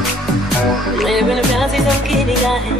मेरे बिन प्यासी सबकी निगाहें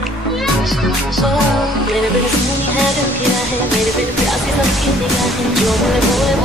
मेरे बिन सुनी है की मेरे बिन प्यासी सबकी निगाहें जो मैंने बोले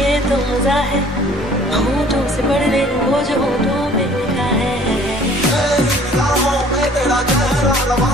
धड़के तो मज़ा है। होठों से पढ़ ले वो जो होठों में लिखा है। तेरा चेहरा रवा